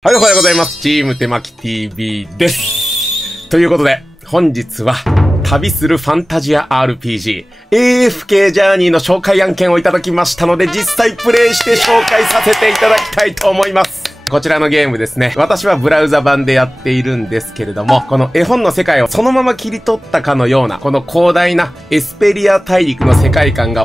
はい、おはようございます。チーム手巻き TV です。ということで、本日は、旅するファンタジア RPG、AFK ジャーニーの紹介案件をいただきましたので、実際プレイして紹介させていただきたいと思います。こちらのゲームですね。私はブラウザ版でやっているんですけれども、この絵本の世界をそのまま切り取ったかのような、この広大なエスペリア大陸の世界観が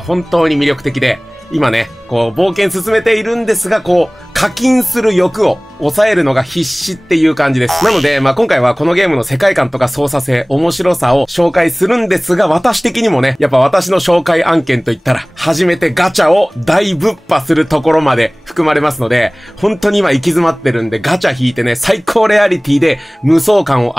本当に魅力的で、今ね、こう、冒険進めているんですが、こう、課金する欲を抑えるのが必死っていう感じです。なので、まあ、今回はこのゲームの世界観とか操作性、面白さを紹介するんですが、私的にもね、やっぱ私の紹介案件といったら、初めてガチャを大ぶっ破するところまで含まれますので、本当に今行き詰まってるんで、ガチャ引いてね、最高レアリティで無双感を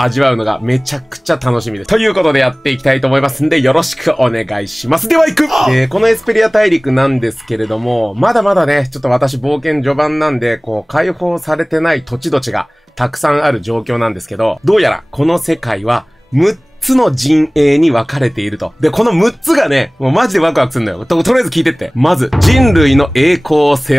味わうのがめちゃくちゃ楽しみです。ということでやっていきたいと思いますんで、よろしくお願いします。では行くで、このエスペリア大陸なんですけれども、まだまだね、ちょっと私冒険序盤なんで、こう、解放されてない土地土地がたくさんある状況なんですけど、どうやらこの世界は6つの陣営に分かれていると。で、この6つがね、もうマジでワクワクするんだよ。と、とりあえず聞いてって。まず、人類の栄光を背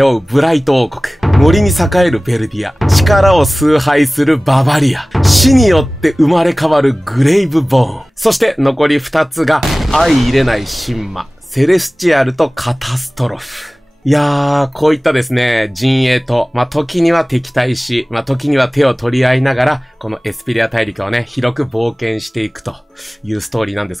負うブライト王国。森に栄えるベルディア。力を崇拝するババリア。死によって生まれ変わるグレイブボーン。そして残り2つが相入れない神魔。セレスチアルとカタストロフ。いやー、こういったですね、陣営と、まあ、時には敵対し、まあ、時には手を取り合いながら、このエスピリア大陸をね、広く冒険していくというストーリーなんです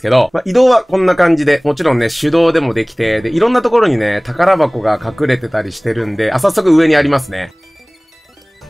けど、まあ、移動はこんな感じで、もちろんね、手動でもできて、で、いろんなところにね、宝箱が隠れてたりしてるんで、あ、早速上にありますね。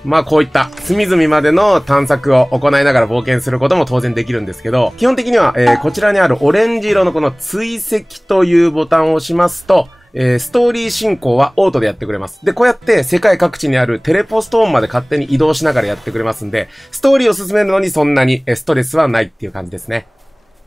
まあこういった隅々までの探索を行いながら冒険することも当然できるんですけど、基本的には、えー、こちらにあるオレンジ色のこの追跡というボタンを押しますと、えー、ストーリー進行はオートでやってくれます。で、こうやって世界各地にあるテレポストーンまで勝手に移動しながらやってくれますんで、ストーリーを進めるのにそんなにストレスはないっていう感じですね。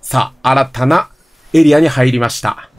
さあ、新たなエリアに入りました。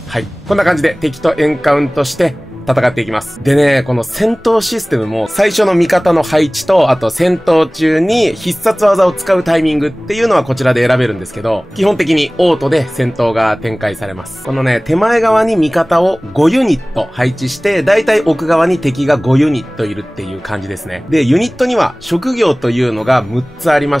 はい。こんな感じで敵とエンカウントして、戦っていきます。でね、この戦闘システムも最初の味方の配置と、あと戦闘中に必殺技を使うタイミングっていうのはこちらで選べるんですけど、基本的にオートで戦闘が展開されます。このね、手前側に味方を5ユニット配置して、だいたい奥側に敵が5ユニットいるっていう感じですね。で、ユニットには職業というのが6つありま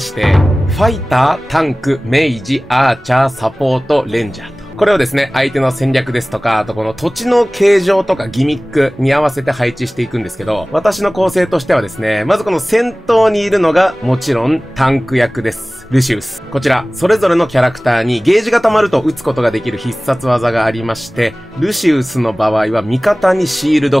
して、ファイター、タンク、メイジ、アーチャー、サポート、レンジャー。これをですね、相手の戦略ですとか、あとこの土地の形状とかギミックに合わせて配置していくんですけど、私の構成としてはですね、まずこの先頭にいるのがもちろんタンク役です。ルシウス。こちら、それぞれのキャラクターにゲージが溜まると撃つことができる必殺技がありまして、ルシウスの場合は味方にシールド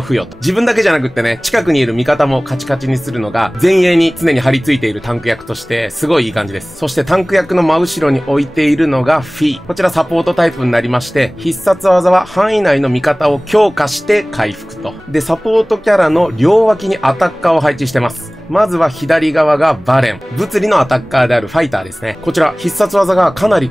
付与と。自分だけじゃなくってね、近くにいる味方もカチカチにするのが、前衛に常に張り付いているタンク役として、すごいいい感じです。そしてタンク役の真後ろに置いているのがフィー。こちらサポートタイプになりまして、必殺技は範囲内の味方を強化して回復と。で、サポートキャラの両脇にアタッカーを配置してます。まずは左側がバレン。物理のアタッカーであるファイターですね。こちら必殺技がかなり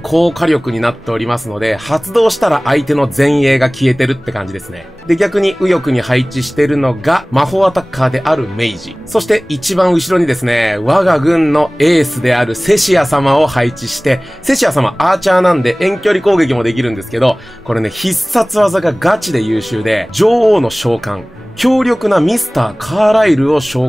高火力になっておりますので、発動したら相手の前衛が消えてるって感じですね。で、逆に右翼に配置してるのが魔法アタッカーであるメイジ。そして一番後ろにですね、我が軍のエースであるセシア様を配置して、セシア様アーチャーなんで遠距離攻撃もできるんですけど、これね、必殺技がガチで優秀で、女王の召喚。強力なミスター・カーライルを召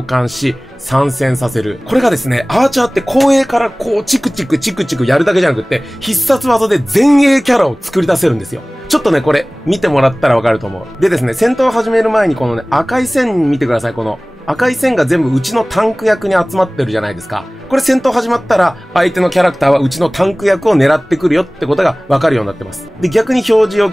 喚し、参戦させる。これがですね、アーチャーって後衛からこう、チクチクチクチクやるだけじゃなくって、必殺技で前衛キャラを作り出せるんですよ。ちょっとね、これ、見てもらったらわかると思う。でですね、戦闘を始める前にこのね、赤い線見てください、この。赤い線が全部うちのタンク役に集まってるじゃないですか。これ戦闘始まったら、相手のキャラクターはうちのタンク役を狙ってくるよってことがわかるようになってます。で、逆に表示を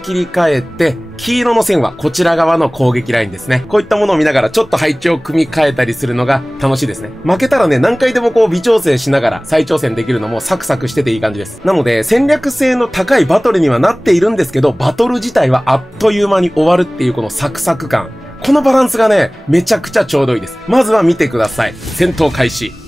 切り替えて、黄色の線はこちら側の攻撃ラインですね。こういったものを見ながらちょっと配置を組み替えたりするのが楽しいですね。負けたらね、何回でもこう微調整しながら再挑戦できるのもサクサクしてていい感じです。なので、戦略性の高いバトルにはなっているんですけど、バトル自体はあっという間に終わるっていうこのサクサク感。このバランスがね、めちゃくちゃちょうどいいです。まずは見てください。戦闘開始。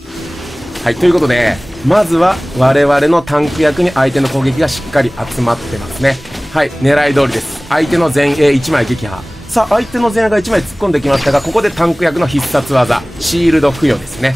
はい、ということで、まずは我々のタンク役に相手の攻撃がしっかり集まってますね。はい、狙い通りです。相手の前衛1枚撃破。さあ、相手の前衛が1枚突っ込んできましたが、ここでタンク役の必殺技、シールド付与ですね。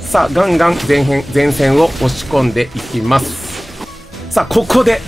さあ、ガンガン前編、前線を押し込んでいきます。さあ、ここで、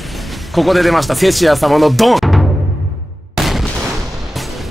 ここで出ました、セシア様のドン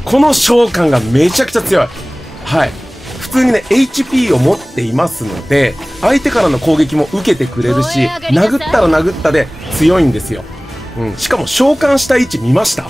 この召喚がめちゃくちゃ強い。はい。普通にね、HP を持っていますので、相手からの攻撃も受けてくれるし、殴ったら殴ったで強いんですよ。うん。しかも召喚した位置見ました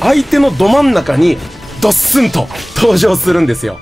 相手のど真ん中にドッスンと登場するんですよ。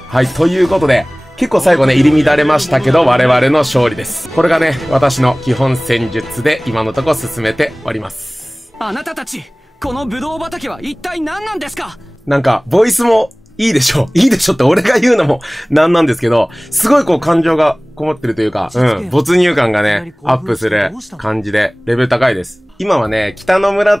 はい、ということで、結構最後ね、入り乱れましたけど、我々の勝利です。これがね、私の基本戦術で今のとこ進めております。あなたたち、このブドウ畑は一体何なんですか？なんか、ボイスもいいでしょ いいでしょって俺が言うのもなんなんですけど、すごいこう感情がこもってるというか、うん、没入感がね、アップする感じで、レベル高いです。今はね、北の村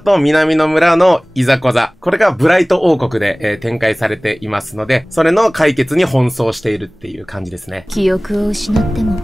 と南の村のいざこざ。これがブライト王国で、えー、展開されていますので、それの解決に奔走しているっていう感じですね。記憶を失っても、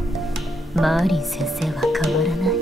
マーリン先生は変わらない。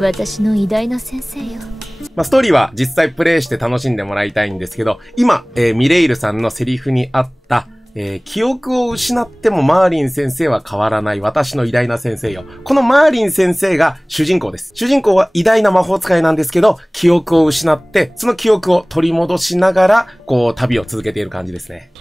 私の偉大な先生よ。まあ、ストーリーは実際プレイして楽しんでもらいたいんですけど、今、えー、ミレイルさんのセリフにあった、えー、記憶を失ってもマーリン先生は変わらない私の偉大な先生よ。このマーリン先生が主人公です。主人公は偉大な魔法使いなんですけど、記憶を失って、その記憶を取り戻しながら、こう、旅を続けている感じですね。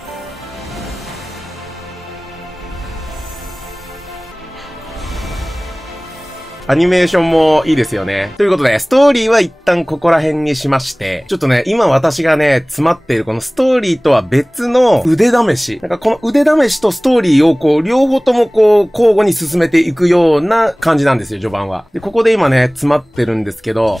アニメーションもいいですよね。ということで、ストーリーは一旦ここら辺にしまして、ちょっとね、今私がね、詰まっているこのストーリーとは別の腕試し。なんかこの腕試しとストーリーをこう、両方ともこう、交互に進めていくような感じなんですよ、序盤は。で、ここで今ね、詰まってるんですけど、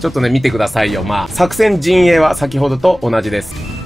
ちょっとね、見てくださいよ。まあ、作戦陣営は先ほどと同じです。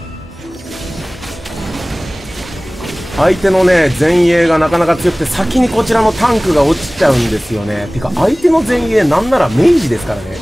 相手のね、前衛がなかなか強くて、先にこちらのタンクが落ちちゃうんですよね。てか、相手の前衛なんなら明治ですからね。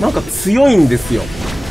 なんか強いんですよ。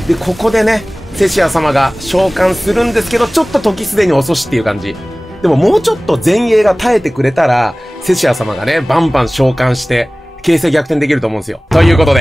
で、ここでね、セシア様が召喚するんですけど、ちょっと時すでに遅しっていう感じ。でももうちょっと前衛が耐えてくれたら、セシア様がね、バンバン召喚して、形勢逆転できると思うんですよ。ということで、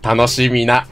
楽しみな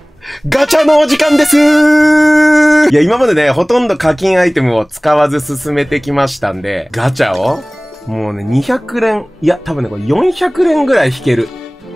ガチャのお時間ですいや、今までね、ほとんど課金アイテムを使わず進めてきましたんで、ガチャを？もうね、200連、いや、多分ね、これ400連ぐらい引ける。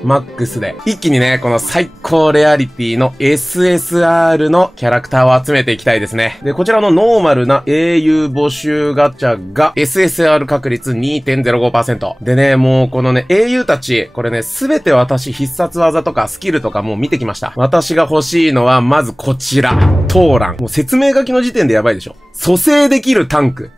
マックスで。一気にね、この最高レアリティの SSR のキャラクターを集めていきたいですね。で、こちらのノーマルな英雄募集ガチャが SSR 確率2.05%。でね、もうこのね、英雄たち、これね、すべて私必殺技とかスキルとかもう見てきました。私が欲しいのは、まずこちら。トーラン。もう説明書きの時点でやばいでしょ。蘇生できるタンク。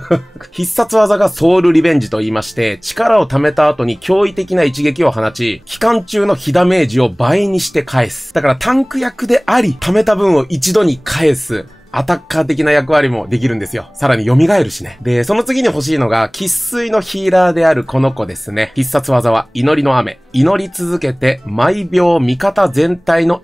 必殺技がソウルリベンジと言いまして、力を貯めた後に驚異的な一撃を放ち、期間中の火ダメージを倍にして返す。だからタンク役であり、貯めた分を一度に返す。アタッカー的な役割もできるんですよ。さらに蘇るしね。で、その次に欲しいのが、喫水のヒーラーであるこの子ですね。必殺技は、祈りの雨。祈り続けて、毎秒味方全体の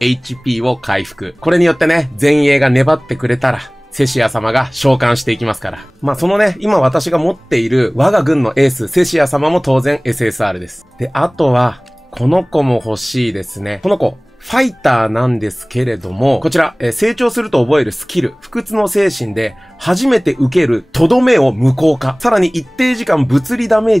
HP を回復。これによってね、前衛が粘ってくれたら、セシア様が召喚していきますから。まあ、そのね、今私が持っている我が軍のエース、セシア様も当然 SSR です。で、あとは、この子も欲しいですね。この子、ファイターなんですけれども、こちら、えー、成長すると覚えるスキル、不屈の精神で、初めて受けるとどめを無効化。さらに一定時間物理ダメー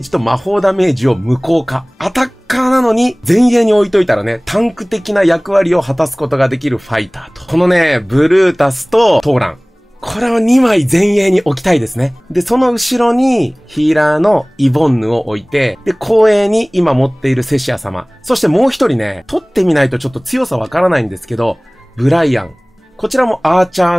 ジと魔法ダメージを無効化。アタッカーなのに、前衛に置いといたらね、タンク的な役割を果たすことができるファイターと。このね、ブルータスとトーラン。これを2枚前衛に置きたいですね。で、その後ろにヒーラーのイボンヌを置いて、で、光栄に今持っているセシア様。そしてもう一人ね、取ってみないとちょっと強さわからないんですけど、ブライアン。こちらもアーチャー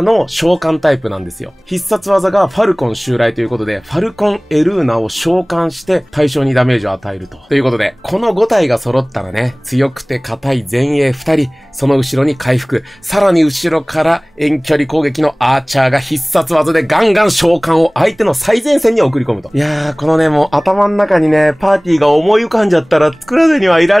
の召喚タイプなんですよ。必殺技がファルコン襲来ということで、ファルコンエルーナを召喚して対象にダメージを与えると。ということで、この5体が揃ったらね、強くて硬い前衛2人、その後ろに回復、さらに後ろから遠距離攻撃のアーチャーが必殺技でガンガン召喚を相手の最前線に送り込むと。いやー、このね、もう頭の中にね、パーティーが思い浮かんじゃったら作らずにはいら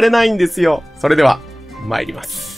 れないんですよ。それでは、参ります。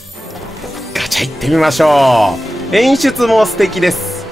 ゃあ行ってみましょう。演出も素敵です。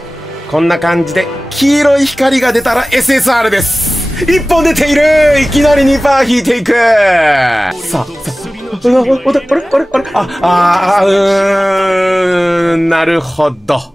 こんな感じで、黄色い光が出たら SSR です。一本出ているいきなり2パー引いていくさあ、さあ、あれあれあれあれあ、あ、うーん、なるほど。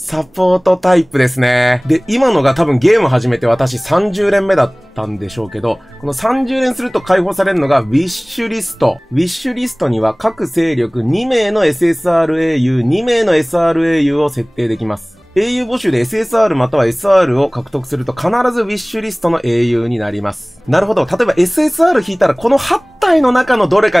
サポートタイプですね。で、今のが多分ゲーム始めて私30連目だったんでしょうけど、この30連すると解放されるのがウィッシュリスト。ウィッシュリストには各勢力2名の SSRAU、2名の SRAU を設定できます。英雄募集で SSR または SR を獲得すると必ずウィッシュリストの英雄になります。なるほど。例えば SSR 引いたらこの8体の中のどれか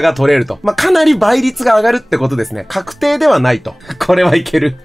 が取れると。まあ、かなり倍率が上がるってことですね。確定ではないと。これはいける。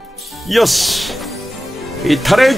よし。いったれ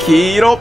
黄色。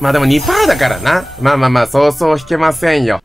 まあでも2%だからな。まあまあまあ、そうそう引けませんよ。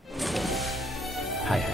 はいはいはい。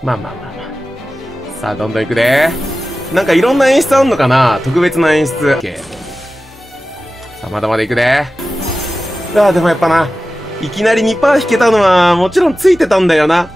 まあまあまあまあ。さあ、どんどん行くで。なんかいろんな演出あんのかな？特別な演出。さあ、まだまだ行くで。ああ、でもやっぱな、いきなり2%引けたのは、もちろんついてたんだよな。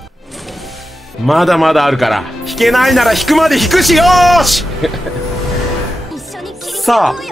まだまだあるから。引けないなら引くまで引くしよーしさあ。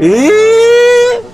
ええー？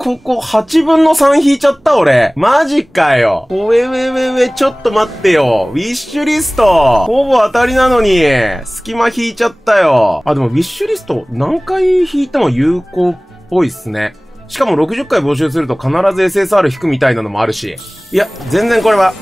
ここ8分の3引いちゃった俺。マジかよ。おえウえウえウえ、ちょっと待ってよ。ウィッシュリスト。ほぼ当たりなのに、隙間引いちゃったよ。あ、でもウィッシュリスト何回引いても有効っぽいっすね。しかも60回募集すると必ず SSR 引くみたいなのもあるし。いや、全然これは、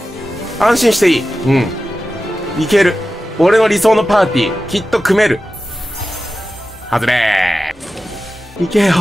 安心していい。うん。いける。俺の理想のパーティー、きっと組める。外れー。いけよ。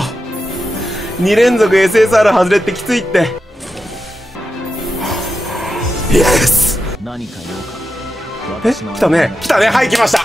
2連続 SSR 外れってきついって。イエス。何か用か。え？来たね。来たね。はい来ました。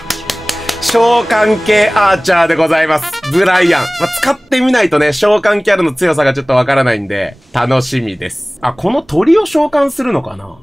召喚系アーチャーでございます。ブライアン。まあ、使ってみないとね、召喚キャラの強さがちょっとわからないんで、楽しみです。あ、この鳥を召喚するのかな？オ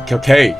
ッケーオッケ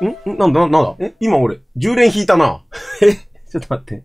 ー。ん？なんだ？なんだ？え？今俺、10連引いたな。え？ちょっと待って。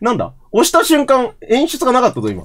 なんだ？押した瞬間、演出がなかったぞ、今。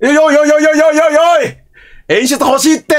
よいよいよいよいよいよいよい演出欲しいって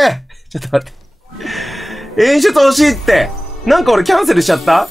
ちょっと待って。演出欲しいってなんか俺キャンセルしちゃった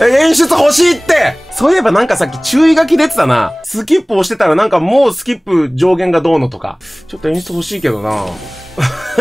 え演出欲しいってそういえばなんかさっき注意書き出てたな。スキップ押してたらなんかもうスキップ上限がどうのとか。ちょっと演出欲しいけどな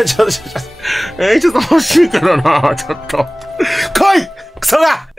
ちょっと、ちょっと、演出欲しいけどなちょっと。来いクソが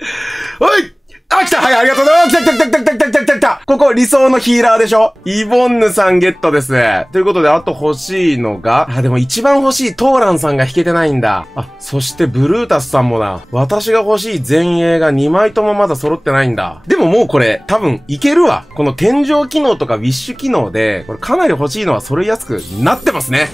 おいあ、来たはい、ありがとうございます来た来た来た来た来た来た来たここ、理想のヒーラーでしょ？イボンヌさんゲットです。ということで、あと欲しいのが、あ、でも一番欲しいトーランさんが引けてないんだ。あ、そしてブルータスさんもな、私が欲しい前衛が2枚ともまだ揃ってないんだ。でももうこれ、多分いけるわ。この天井機能とかウィッシュ機能で、これかなり欲しいのは揃いやすくなってますね。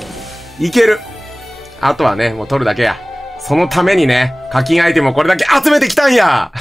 いける。あとはね、もう取るだけや。そのためにね、課金アイテムをこれだけ集めてきたんや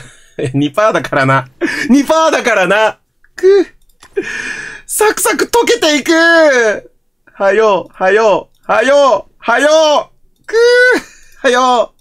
2%だからな。2%だからな。くサクサク溶けていくはよ、はよ、はよ、はよくはよ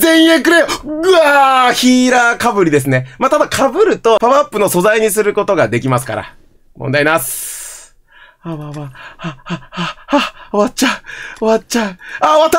前衛くれよぐわーヒーラーかぶりですね。まあ、ただかぶるとパワーアップの素材にすることができますから。問題なす。あわわ、は、は、は、は、終わっちゃう。終わっちゃう。あ、終わった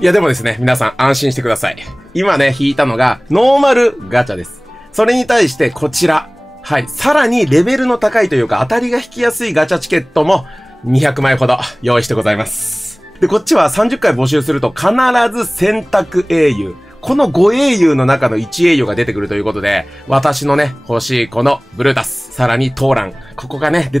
ーいやでもですね、皆さん安心してください。今ね、引いたのが、ノーマルガチャです。それに対してこちら。はい。さらにレベルの高いというか当たりが引きやすいガチャチケットも200枚ほど用意してございます。で、こっちは30回募集すると必ず選択英雄。この5英雄の中の1英雄が出てくるということで、私のね、欲しいこのブルータス、さらにトーラン。ここがね、出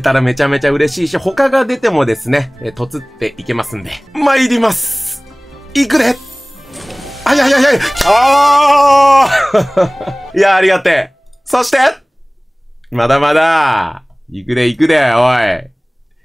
たらめちゃめちゃ嬉しいし、他が出てもですね、え、とつっていけますんで、参ります行くであいやいやいやああいや、ありがてえ。そして、まだまだ、行くで行くで、おい。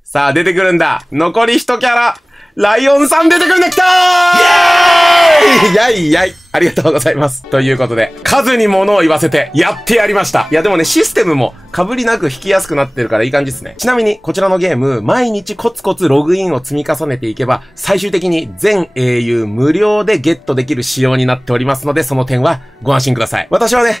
さあ、出てくるんだ。残り一キャラ。ライオンさん出てくるんだ、来たーイェーイやいやい。ありがとうございます。ということで、数に物を言わせて、やってやりました。いや、でもね、システムも、被りなく引きやすくなってるからいい感じですね。ちなみに、こちらのゲーム、毎日コツコツログインを積み重ねていけば、最終的に全英雄無料でゲットできる仕様になっておりますので、その点はご安心ください。私はね、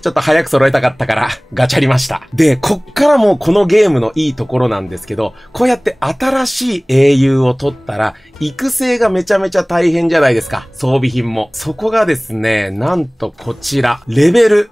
ちょっと早く揃えたかったから、ガチャりました。で、こっからもうこのゲームのいいところなんですけど、こうやって新しい英雄を取ったら、育成がめちゃめちゃ大変じゃないですか。装備品も。そこがですね、なんとこちら、レベル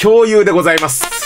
共有でございます。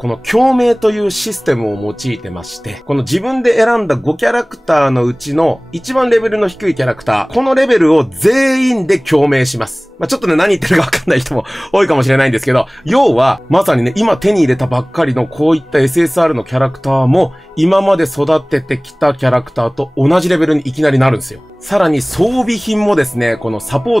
この共鳴というシステムを用いてまして、この自分で選んだ5キャラクターのうちの一番レベルの低いキャラクター、このレベルを全員で共鳴します。まあ、ちょっとね、何言ってるかわかんない人も 多いかもしれないんですけど、要は、まさにね、今手に入れたばっかりのこういった SSR のキャラクターも、今まで育ててきたキャラクターと同じレベルにいきなりなるんですよ。さらに装備品もですね、このサポー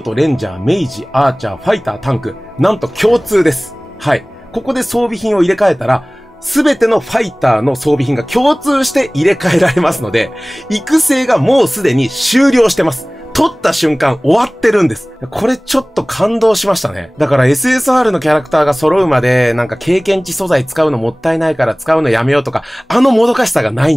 ト、レンジャー、メイジ、アーチャー、ファイター、タンク、なんと共通です。はい。ここで装備品を入れ替えたら、すべてのファイターの装備品が共通して入れ替えられますので、育成がもうすでに終了してます。取った瞬間終わってるんです。これちょっと感動しましたね。だから SSR のキャラクターが揃うまで、なんか経験値素材使うのもったいないから使うのやめようとか、あのもどかしさがない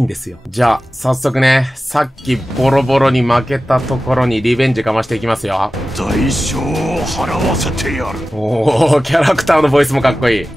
んですよ。じゃあ、早速ね、さっきボロボロに負けたところにリベンジかましていきますよ。代償を払わせてやる。おー、キャラクターのボイスもかっこいい。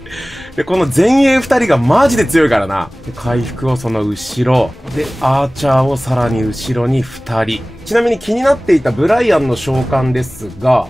で、この前衛二人がマジで強いからな。で回復をその後ろ。で、アーチャーをさらに後ろに二人。ちなみに気になっていたブライアンの召喚ですが、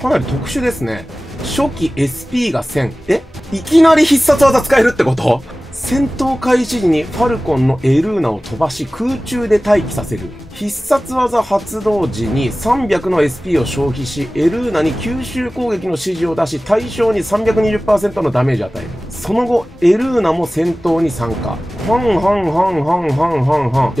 かなり特殊ですね。初期 SP が1000。え？いきなり必殺技使えるってこと？戦闘開始時にファルコンのエルーナを飛ばし空中で待機させる。必殺技発動時に300の SP を消費し、エルーナに吸収攻撃の指示を出し、対象に320%のダメージを与える。その後、エルーナも戦闘に参加。はんはんはんはんはんはんはん。い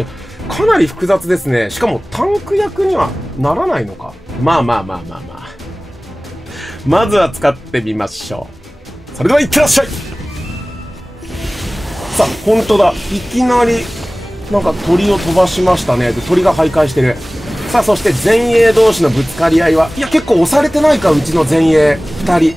や、かなり複雑ですね。しかもタンク役にはならないのか？まあまあまあまあまあ。まずは使ってみましょう。それではいってらっしゃいさあ、本当だ。いきなり、なんか鳥を飛ばしましたね。で、鳥が徘徊してる。さあ、そして前衛同士のぶつかり合いは、いや、結構押されてないか、うちの前衛2人。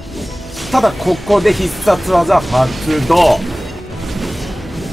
ただ、ここで必殺技発動。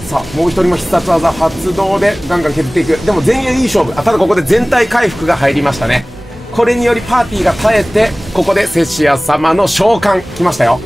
さあ、もう一人も必殺技発動でガンガン削っていく。でも前衛いい勝負。あ、ただここで全体回復が入りましたね。これによりパーティーが耐えて、ここでセシア様の召喚来ましたよ。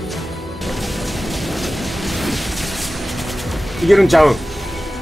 いけるんちゃう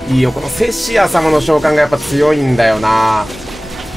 いいよこのセシア様の召喚がやっぱ強いんだよな。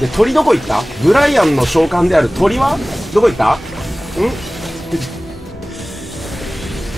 で鳥どこ行った？ブライアンの召喚である鳥は？どこ行った？ん？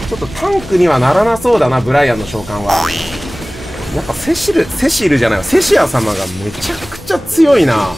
ちょっとタンクにはならなそうだなブライアンの召喚は。やっぱセシルセシルじゃない？セシア様がめちゃくちゃ強いな。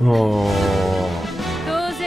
もう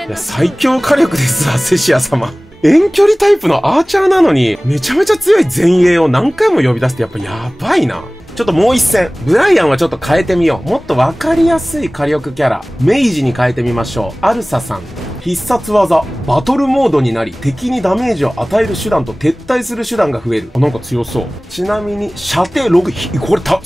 いや最強火力ですわセシア様。遠距離タイプのアーチャーなのに、めちゃめちゃ強い前衛を何回も呼び出すってやっぱやばいな。ちょっともう一戦。ブライアンはちょっと変えてみよう。もっとわかりやすい火力キャラ。メイジに変えてみましょう。アルサさん。必殺技、バトルモードになり、敵にダメージを与える手段と撤退する手段が増える。あなんか強そう。ちなみに、射程6、これた、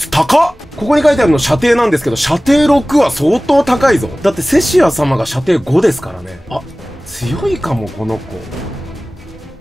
高っここに書いてあるの射程なんですけど、射程6は相当高いぞ。だってセシア様が射程5ですからね。あ、強いかも、この子。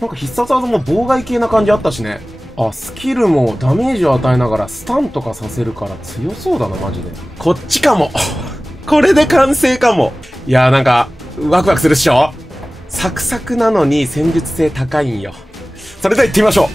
なんか必殺技も妨害系な感じあったしね。あ、スキルもダメージを与えながらスタンとかさせるから強そうだな、マジで。こっちかも。これで完成かも。いやーなんか、ワクワクするっしょサクサクなのに戦術性高いんよ。それでは行ってみましょ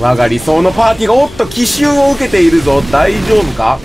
う。我が理想のパーティーがおっと奇襲を受けているぞ。大丈夫か？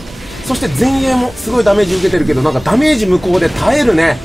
そして前衛もすごいダメージ受けてるけど、なんかダメージ無効で耐えるね。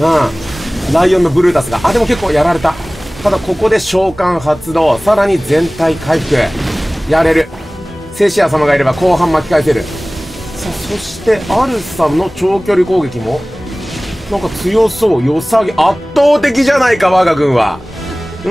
うん。ライオンのブルータスが。あ、でも結構やられた。ただここで召喚発動。さらに全体回復。やれる。セシア様がいれば後半巻き返せる。さあ、そしてアルさんの長距離攻撃も、なんか強そう。良さげ。圧倒的じゃないか、我が軍は。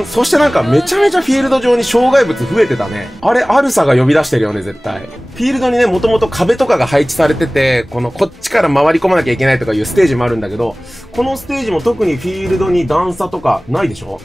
んそしてなんかめちゃめちゃフィールド上に障害物増えてたね。あれ、アルサが呼び出してるよね、絶対。フィールドにね、もともと壁とかが配置されてて、このこっちから回り込まなきゃいけないとかいうステージもあるんだけど、このステージも特にフィールドに段差とかないでしょ？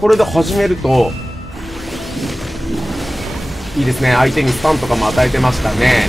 これで始めると、いいですね。相手にスタンとかも与えてましたね。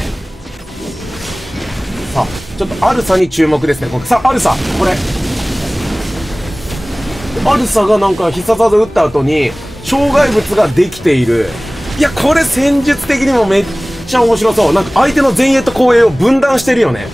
さあ、ちょっとアルサに注目ですね。さあ、アルサ、これ。アルサがなんか必殺技打った後に障害物ができている。いやこれ戦術的にもめっちゃ面白そう。なんか相手の前衛と後衛を分断してるよね。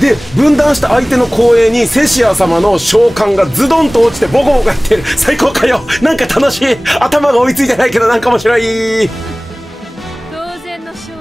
で分断した相手の後衛にセシア様の召喚がズドンと落ちてボコボコやってる。最高かよ。なんか楽しい。頭が追いついてないけどなんか面白い。当然の勝利。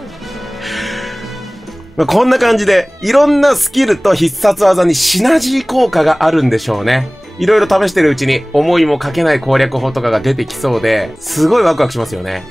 まあ、こんな感じでいろんなスキルと必殺技にシナジー効果があるんでしょうねいろいろ試してるうちに思いもかけない攻略法とかが出てきそうで、すごいワクワクしますよね。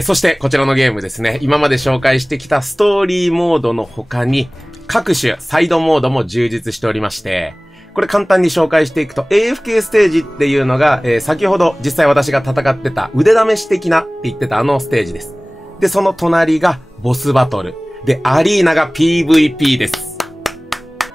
そしてこちらのゲームですね、今まで紹介してきたストーリーモードの他に、各種サイドモードも充実しておりまして、これ簡単に紹介していくと、AFK ステージっていうのが、えー、先ほど実際私が戦ってた腕試し的なって言ってたあのステージです。で、その隣がボスバトル。で、アリーナが PVP です。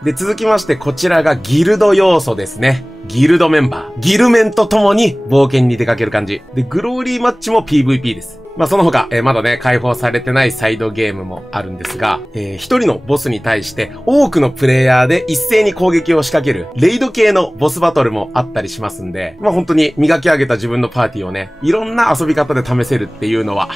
で、続きましてこちらがギルド要素ですね。ギルドメンバー。ギルメンと共に冒険に出かける感じ。で、グローリーマッチも PVP です。まあ、その他、えー、まだね、解放されてないサイドゲームもあるんですが、えー、一人のボスに対して多くのプレイヤーで一斉に攻撃を仕掛ける、レイド系のボスバトルもあったりしますんで、まあ、本当に磨き上げた自分のパーティーをね、いろんな遊び方で試せるっていうのは、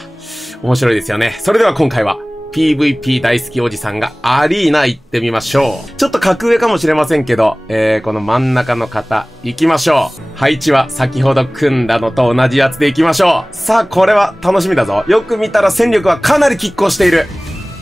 面白いですよね。それでは今回は、PVP 大好きおじさんがアリーナ行ってみましょう。ちょっと格上かもしれませんけど、えー、この真ん中の方、行きましょう。配置は先ほど組んだのと同じやつで行きましょう。さあ、これは楽しみだぞ。よく見たら戦力はかなり拮抗している。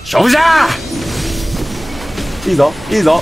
勝負じゃーいいぞ、いいぞ。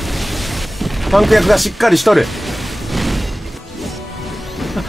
タンク役がしっかりしとる。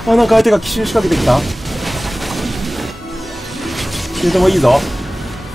あ、なんか相手が奇襲仕掛けてきたそれでもいいぞ。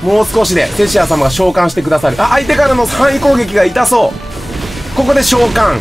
もう少しでセシア様が召喚してくださる。あ相手からの範囲攻撃が痛そう。ここで召喚。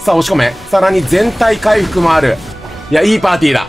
さあ押し込め。さらに全体回復もある。いやいいパーティーだ。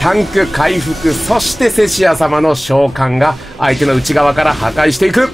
タンク回復そしてセシア様の召喚が相手の内側から破壊していく。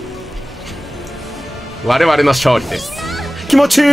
我々の勝利です。気持ちいい。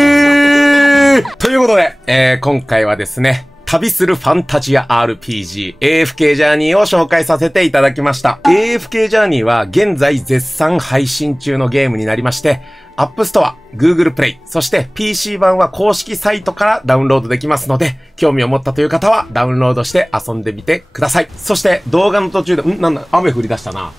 ということで、えー、今回はですね旅するファンタジア RPG AFK ジャーニーを紹介させていただきました。AFK ジャーニーは現在絶賛配信中のゲームになりまして、App Store、Google Play、そして PC 版は公式サイトからダウンロードできますので、興味を持ったという方はダウンロードして遊んでみてください。そして動画の途中で、ん？なんだ、雨降り出したな。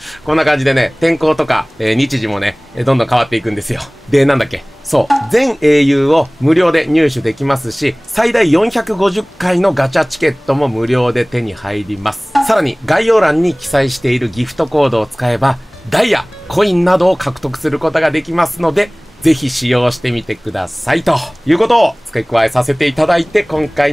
こんな感じでね、天候とか、えー、日時もね、どんどん変わっていくんですよ。で、なんだっけ？そう。全英雄を無料で入手できますし、最大450回のガチャチケットも無料で手に入ります。さらに、概要欄に記載しているギフトコードを使えば、ダイヤ、コインなどを獲得することができますので、ぜひ使用してみてください。ということを付け加えさせていただいて、今回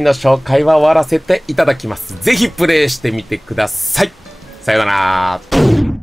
の紹介は終わらせていただきます。ぜひプレイしてみてください。さようなら。